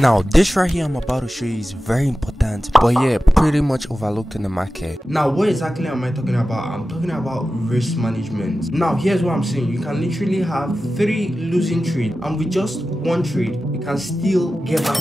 Now, this right here I'm about to show you is very important, but yeah, pretty much overlooked in the market. Now, what exactly am I talking about? I'm talking about risk management. Now, here's what I'm saying. You can literally have three losing trades, and with just one trade, you can still get back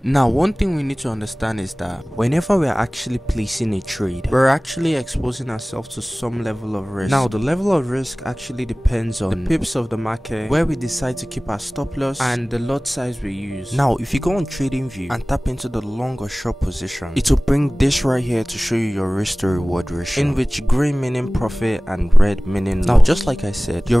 Now, one thing we need to understand is that whenever we're actually placing a trade, we're actually exposing ourselves to some level of risk. Now, the level of risk actually depends on the pips of the market, where we decide to keep our stop loss, and the lot size we use. Now, if you go on TradingView and tap into the long or short position, it will bring this right here to show you your risk to reward ratio, in which green meaning profit and red meaning loss. Now, just like I said, your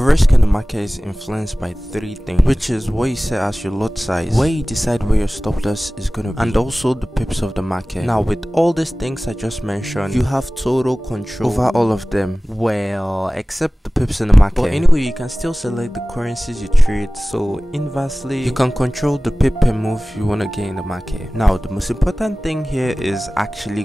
risk in the market is influenced by three things, which is what you set as your lot size, where you decide where your stop loss is going to be, and also the pips of the market. Now, with all these things I just mentioned, you have total control over all of them. Well, except the pips in the market. But anyway, you can still select the currencies you trade. So inversely, you can control the pip per move you want to get in the market. Now, the most important thing here is actually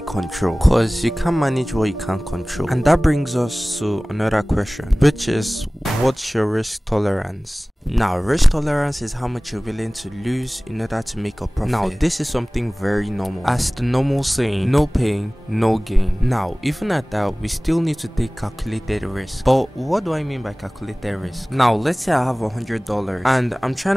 control, cause you can't manage what you can't control. And that brings us to another question, which is what's your risk tolerance? Now, risk tolerance is how much you're willing to lose in order to make a profit. Now, this is something very normal. As the normal saying, no pain, no gain. Now, even at that, we still need to take calculated risk. But what do I mean by calculated risk? Now, let's say I have hundred dollars and I'm trying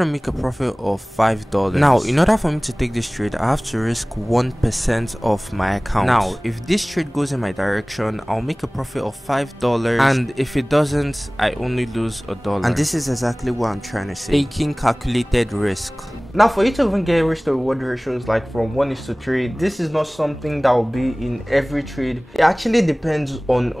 to make a profit of five dollars. Now, in order for me to take this trade, I have to risk one percent of my account. Now, if this trade goes in my direction, I'll make a profit of five dollars, and if it doesn't, I only lose a dollar. And this is exactly what I'm trying to say. Taking calculated risk. Now, for you to even get risk to reward ratios like from one is to three, this is not something that will be in every trade. It actually depends on a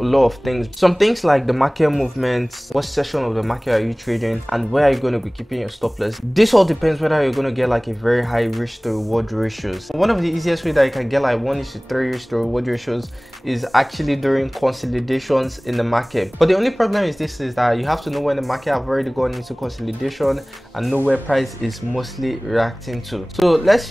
lot of things. Some things like the market movements, what session of the market are you trading, and where are you going to be keeping your stop loss. This all depends whether you're going to get like a very high risk to reward ratios. One of the easiest way that you can get like one is to three risk to reward ratios is actually during consolidations in the market. But the only problem is this is that you have to know when the market have already gone into consolidation and know where price is mostly reacting to. So let's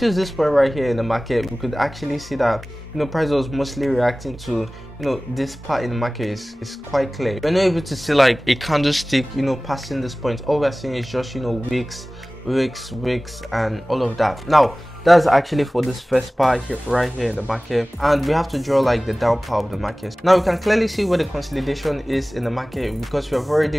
use this point right here in the market. We could actually see that you know price was mostly reacting to you know this part in the market is, is quite clear. We're not able to see like a candlestick you know passing this point. All we're seeing is just you know wicks, wicks, wicks, and all of that. Now that's actually for this first part here right here in the market. And we have to draw like the down part of the market. Now we can clearly see where the consolidation is in the market because we have already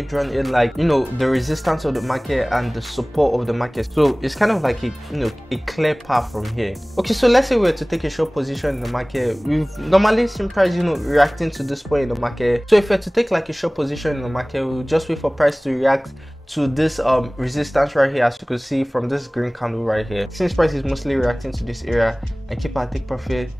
drawn in like you know the resistance of the market and the support of the market. So it's kind of like a you know a clear path from here. Okay so let's say we are to take a short position in the market. We've normally seen price you know reacting to this point in the market. So if we're to take like a short position in the market we'll just wait for price to react to this um resistance right here as you can see from this green candle right here. Since price is mostly reacting to this area i keep our take profit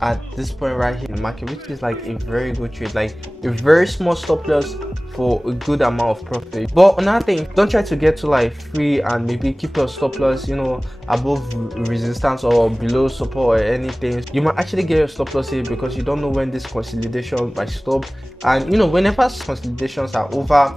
at this point right here in the market which is like a very good trade like a very small stop loss for a good amount of profit. But another thing don't try to get to like free and maybe keep your stop loss you know above resistance or below support or anything. You might actually get your stop loss here because you don't know when this consolidation might stop. And you know whenever consolidations are over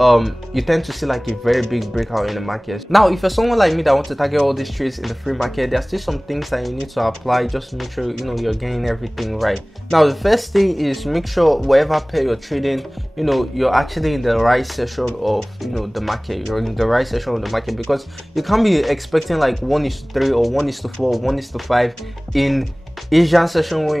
um you tend to see like a very big breakout in the market. Now if you're someone like me that wants to target all these trades in the free market there's still some things that you need to apply. Just make sure you know you're getting everything right. Now the first thing is make sure whatever pair you're trading you know you're actually in the right section of you know the market you're in the right section of the market because you can't be expecting like one is to three or one is to four or one is to five in Asian session when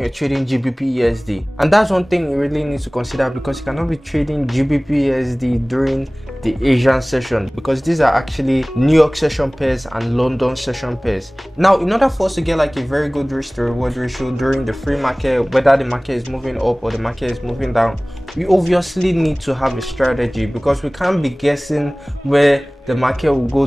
you're trading GBP USD. And that's one thing you really need to consider because you cannot be trading GBP USD during the Asian session because these are actually New York session pairs and London session pairs. Now, in order for us to get like a very good risk to reward ratio during the free market, whether the market is moving up or the market is moving down, we obviously need to have a strategy because we can't be guessing where the market will go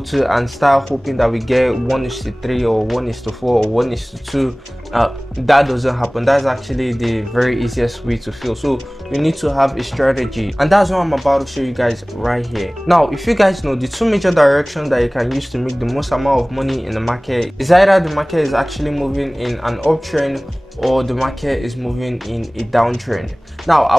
to and start hoping that we get one is to three or one is to four or one is to two. Uh, that doesn't happen. That's actually the very easiest way to feel. So you need to have a strategy. And that's what i'm about to show you guys right here now if you guys know the two major directions that you can use to make the most amount of money in the market is either the market is actually moving in an uptrend or the market is moving in a downtrend. Now i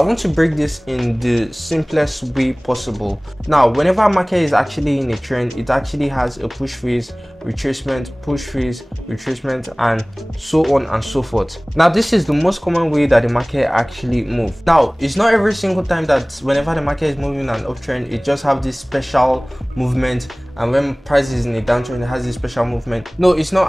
want to break this in the simplest way possible. Now whenever a market is actually in a trend it actually has a push phase retracement push phase retracement and so on and so forth. Now this is the most common way that the market actually move. Now it's not every single time that whenever the market is moving an uptrend it just have this special movement and when price is in a downtrend it has a special movement. No it's not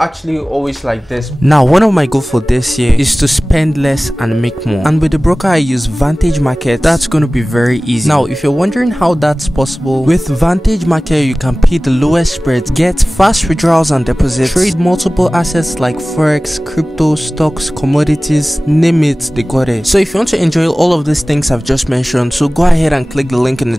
actually always like this. Now one of my goals for this year is to spend less and make more. And with the broker i use vantage market that's going to be very easy. Now if you're wondering how that's possible with vantage market you can pay the lowest spreads get fast withdrawals and deposits trade multiple assets like forex crypto stocks commodities name it they got it. So if you want to enjoy all of these things i've just mentioned so go ahead and click the link in the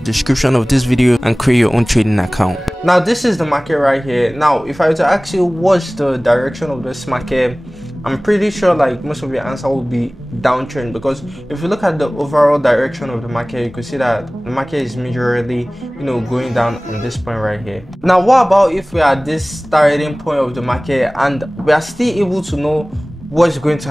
description of this video and create your own trading account now this is the market right here. Now if i were to actually watch the direction of this market i'm pretty sure like most of your answer will be downtrend because if you look at the overall direction of the market you can see that the market is majorly you know going down on this point right here. Now what about if we are at this starting point of the market and we are still able to know what's going to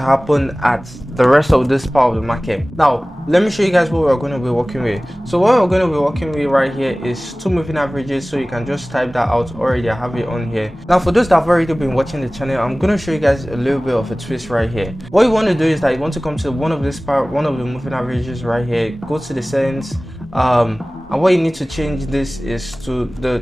happen at the rest of this part of the market. Now let me show you guys what we're going to be working with. So what we're going to be working with right here is two moving averages so you can just type that out. Already i have it on here. Now for those that have already been watching the channel i'm going to show you guys a little bit of a twist right here. What you want to do is that you want to come to one of this part one of the moving averages right here go to the settings um and what you need to change this is to the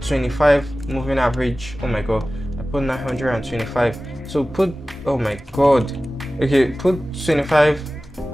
25 moving average. Oh my god put 925 so put oh my god. Okay put 25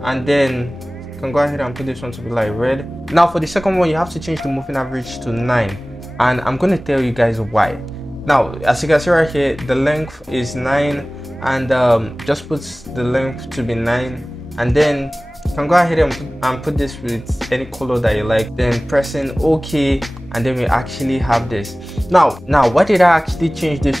and then you can go ahead and put this one to be like red. Now for the second one you have to change the moving average to 9 and i'm going to tell you guys why. Now as you can see right here the length is 9 and um, just put the length to be 9 and then you can go ahead and and put this with any color that you like. Then pressing ok and then we actually have this. Now now why did i actually change this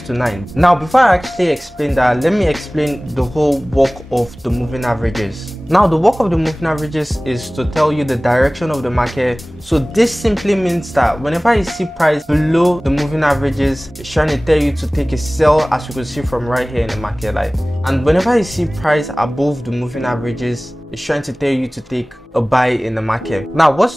to 9 now before i actually explain that let me explain the whole work of the moving averages. Now the work of the moving averages is to tell you the direction of the market. So this simply means that whenever you see price below the moving averages it's trying to tell you to take a sell as you can see from right here in the market light. And whenever you see price above the moving averages it's trying to tell you to take a buy in the market. Now what's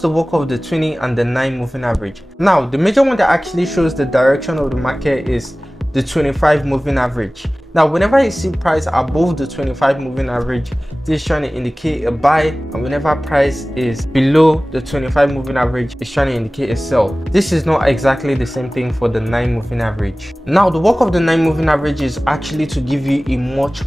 the work of the 20 and the 9 moving average? Now the major one that actually shows the direction of the market is the 25 moving average. Now whenever you see price above the 25 moving average this is trying to indicate a buy and whenever price is below the 25 moving average it's trying to indicate a sell. This is not exactly the same thing for the 9 moving average. Now the work of the 9 moving average is actually to give you a much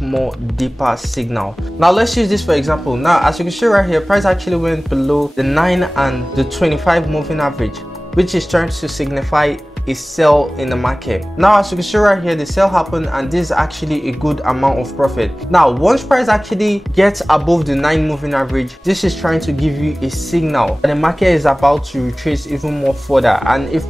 more deeper signal. Now let's use this for example. Now as you can see right here price actually went below the 9 and the 25 moving average which is trying to signify a sell in the market. Now as you can see right here the sell happened and this is actually a good amount of profit. Now once price actually gets above the nine moving average this is trying to give you a signal that the market is about to retrace even more further. And if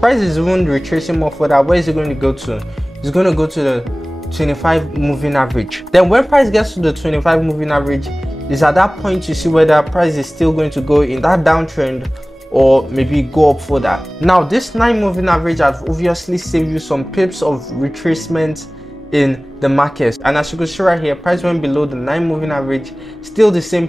price is even retracing more further where is it going to go to? It's going to go to the 25 moving average. Then when price gets to the 25 moving average is at that point you see whether price is still going to go in that downtrend or maybe go up for that. Now this 9 moving average has obviously saved you some pips of retracement in the market. And as you can see right here price went below the 9 moving average. Still the same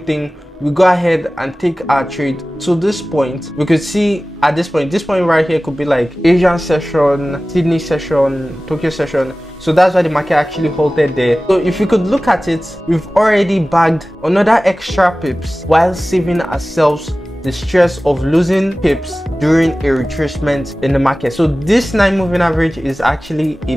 thing. We go ahead and take our trade to this point. We could see at this point this point right here could be like asian session sydney session tokyo session. So that's why the market actually halted there. So if you could look at it we've already bagged another extra pips while saving ourselves the stress of losing pips during a retracement in the market. So this nine moving average is actually a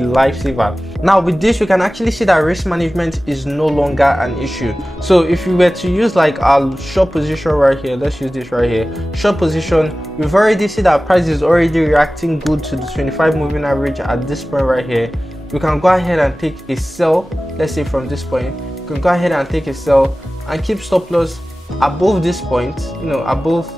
lifesaver. Now with this we can actually see that risk management is no longer an issue. So if we were to use like our short position right here let's use this right here. Short position we've already see that price is already reacting good to the 25 moving average at this point right here. We can go ahead and take a sell let's say from this point. You can go ahead and take a sell and keep stop loss above this point you know above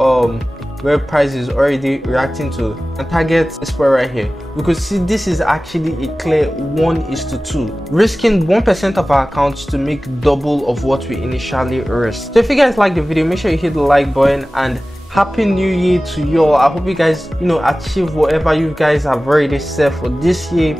um where price is already reacting to and target this point right here. We could see this is actually a clear one is to two. Risking one percent of our accounts to make double of what we initially risked. So if you guys like the video make sure you hit the like button and happy new year to you all. I hope you guys you know achieve whatever you guys have already set for this year.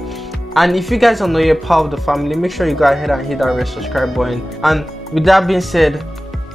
And if you guys are not yet part of the family make sure you go ahead and hit that red subscribe button. And with that being said